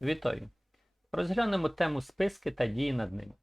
Вітаю! Розглянемо тему списки та дії над ними.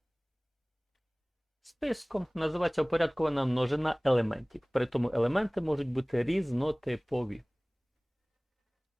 Списком називається упорядкована множина елементів. При тому елементи можуть бути різнотипові.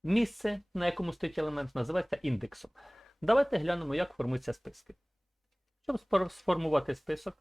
Місце, на якому стоїть елемент, називається індексом. Давайте глянемо, як формуються списки. Щоб сформувати список,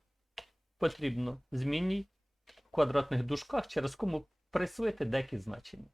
потрібно змінній в квадратних дужках, через кому присвоїти деякі значення.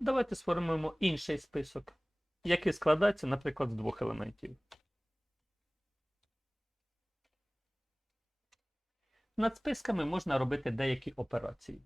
Давайте сформуємо інший список, який складається, наприклад, з двох елементів. Над списками можна робити деякі операції.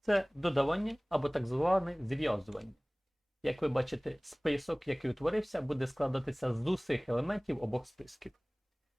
Це додавання або так зване зв'язування. Як ви бачите, список, який утворився, буде складатися з усіх елементів обох списків.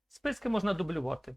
Списки можна дублювати.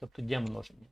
Тобто дія множення.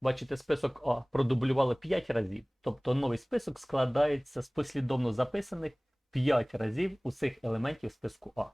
Бачите, список А продублювали 5 разів. Тобто новий список складається з послідовно записаних 5 разів усіх елементів списку А.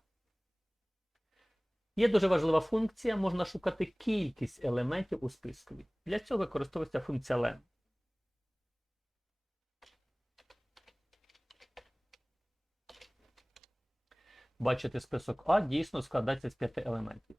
Є дуже важлива функція, можна шукати кількість елементів у спискові. Для цього використовується функція len. Бачите, список А дійсно складається з 5 елементів.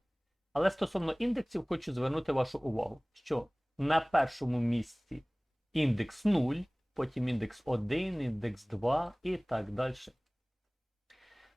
Але стосовно індексів хочу звернути вашу увагу, що на першому місці індекс 0, потім індекс 1, індекс 2 і так далі.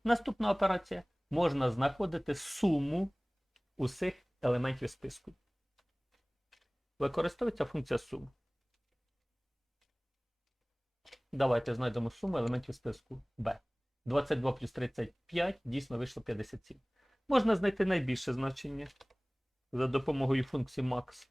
Наступна операція можна знаходити суму усіх елементів списку. Використовується функція сум. Давайте знайдемо суму елементів списку B. 22 плюс 35 дійсно вийшло 57. Можна знайти найбільше значення за допомогою функції max.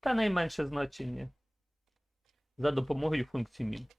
Та найменше значення за допомогою функції min.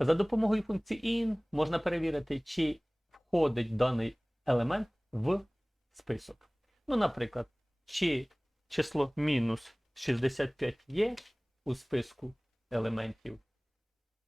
За допомогою функції in можна перевірити, чи входить даний елемент в список. Ну, наприклад, чи число мінус 65 є у списку елементів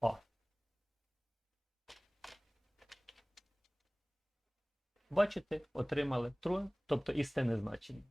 А. Бачите, отримали true, тобто істинне значення.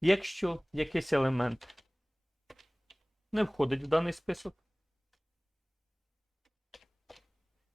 Якщо якийсь елемент не входить в даний список,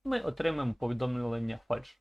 ми отримаємо повідомлення фальш.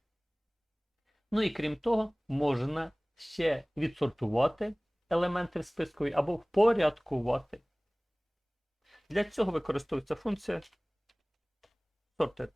Ну і крім того, можна ще відсортувати елементи в списку або впорядкувати. Для цього використовується функція sorted.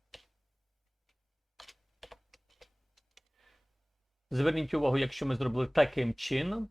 Зверніть увагу, якщо ми зробили таким чином,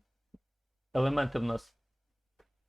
елементи в нас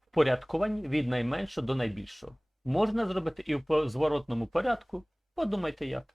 впорядковані від найменшого до найбільшого. Можна зробити і в зворотному порядку. Подумайте як.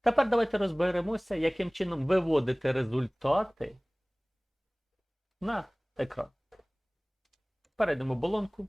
Тепер давайте розберемося, яким чином виводити результати на екран. Перейдемо в болонку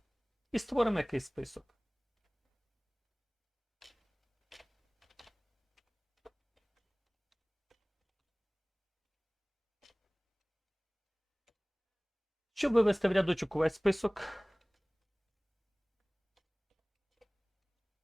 і створимо якийсь список. Щоб вивести в рядочок увесь список,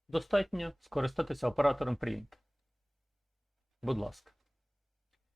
достатньо скористатися оператором print. Будь ласка.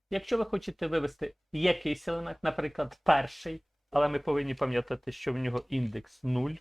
Якщо ви хочете вивести якийсь елемент, наприклад, перший, але ми повинні пам'ятати, що в нього індекс 0,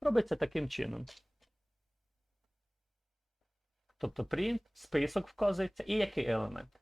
робиться таким чином. Тобто print, список вказується і який елемент.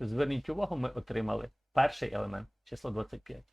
Зверніть увагу, ми отримали перший елемент, число 25.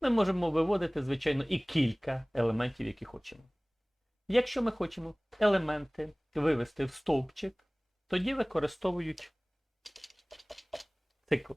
Ми можемо виводити, звичайно, і кілька елементів, які хочемо. Якщо ми хочемо елементи вивести в стовпчик, тоді використовують цикл.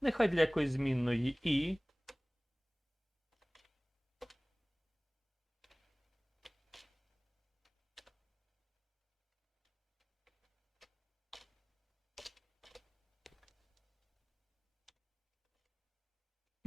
Нехай для якоїсь змінної і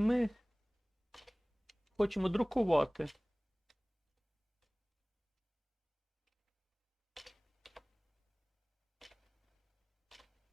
ми хочемо друкувати.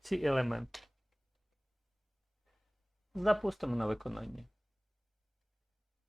Ці елементи. Запустимо на виконання.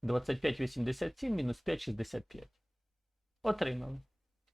25,87 мінус 5,65. Отримали.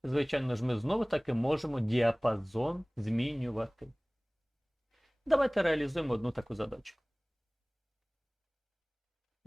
Звичайно ж, ми знову таки можемо діапазон змінювати. Давайте реалізуємо одну таку задачу.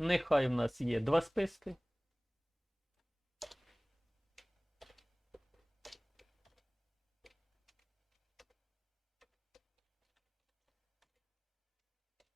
Нехай в нас є два списки.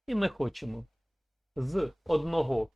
І ми хочемо з одного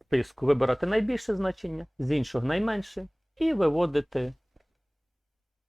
списку вибирати найбільше значення, з іншого найменше, і виводити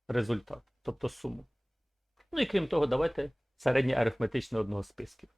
результат, тобто суму. Ну і крім того, давайте середнє арифметичне одного списків.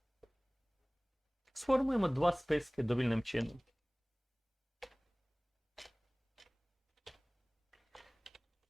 Сформуємо два списки довільним чином.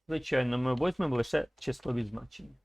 Звичайно, ми візьмемо лише числові значення.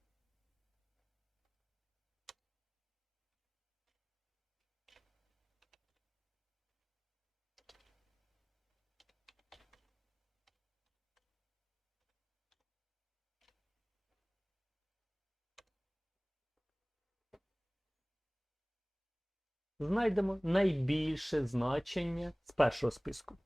Знайдемо найбільше значення з першого списку.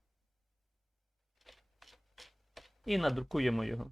І надрукуємо його.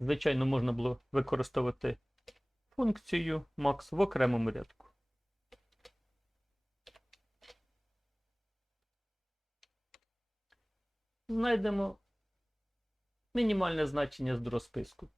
Звичайно, можна було використовувати функцію max в окремому рядку. Знайдемо мінімальне значення з другого списку.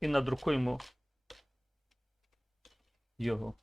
І надрукуємо його.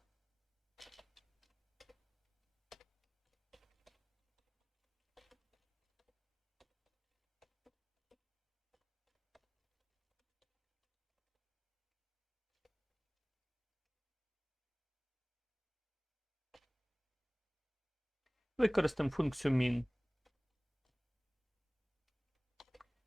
Використаємо функцію min.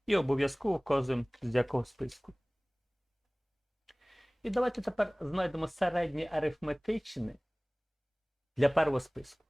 І обов'язково вказуємо з якого списку. І давайте тепер знайдемо середні арифметичні для первого списку.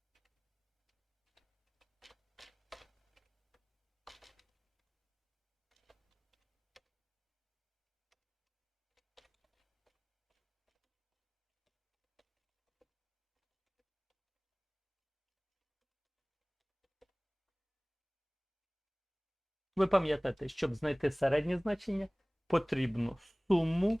Ви пам'ятаєте, щоб знайти середнє значення, потрібно суму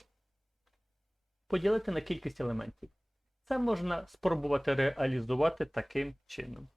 поділити на кількість елементів. Це можна спробувати реалізувати таким чином.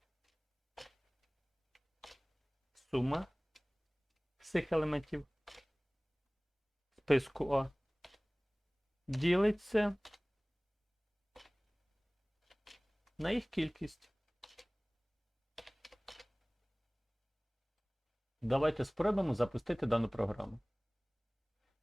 Сума всіх елементів списку А ділиться на їх кількість. Давайте спробуємо запустити дану програму.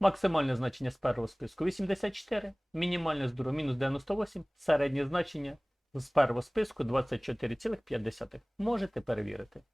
Максимальне значення з першого списку 84, мінімальне з другого мінус 98, середнє значення з першого списку 24,5. Можете перевірити.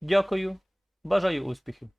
Дякую. Бажаю успіхів!